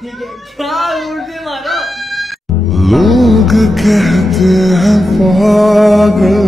ठीक है। क्या उल्टे मारो? लोग कहते हैं पागल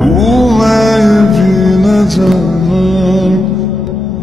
हूँ मैं भी न जाना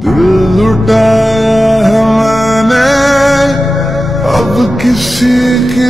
दिल लुटाया है मैंने अब किसी के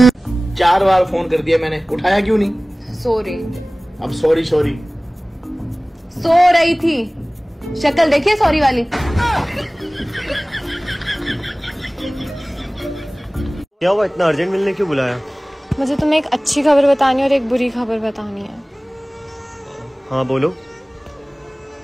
चार बार फ़ोन कर दिया मैंने। उठाया क्यों नहीं? सो रही अब सॉरी सॉरी। सो रही थी। शक्ल देखिए सॉरी वाली? क्या हुआ इतना अर्जेंट मिलने क्यों बुलाया? मुझे तुम्हें एक अच्छी खबर बतानी और एक बुरी खबर बतानी है। हाँ बोलो।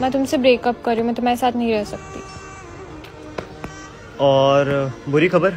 मैं तुमसे ब्रेकअप कर रही हूँ मैं तुम्हारे साथ नहीं रह सकती। और बुरी खबर?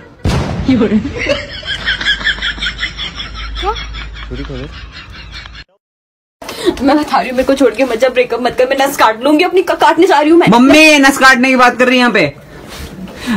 बुरी खबर? मैं बता रही हूँ मेरे को छोड़ के मत जा ब्रेकअप मत कर मैं नस काट लूँगी अपनी क- काटने जा रही हूँ मैं। मम्मी नस काटने की बात कर रही है यहाँ पे।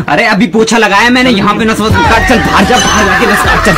अरे अभी पोछा लगाया मैंने यहाँ पे वस काट चल बाहर जा बाहर जाके नस काट चल।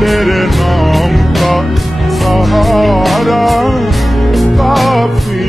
तेरे नाम का सहारा। काफ़ी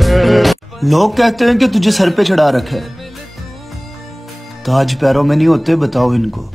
है। लोग कहते हैं कि तुझे सर पे चढ़ा रखा है। ताज पैरों में नहीं होते बताओ इनको।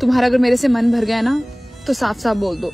तुम्हारा अगर मेरे से मन भर गया ना तो साफ़ साफ़ बोल दो।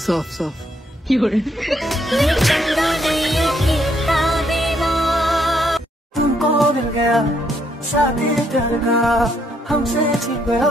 साफ़ साफ़ तुमको मिल गया शादी कर का हमसे छिप गया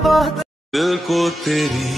बहुत दिल को तेरी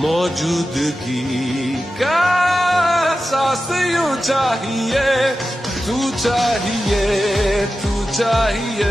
मौजूदगी का एहसास यूँ चाहिए? तू चाहिए तू चाहिए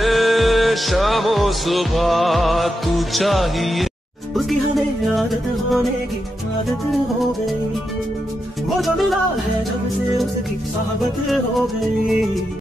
शाम सुबह तू चाहिए। उसकी हमें आदत होने की आदत हो गई। वो जो मिला है जब से उसकी आदत हो गई।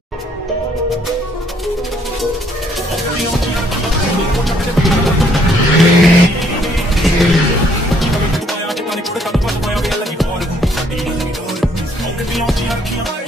I'm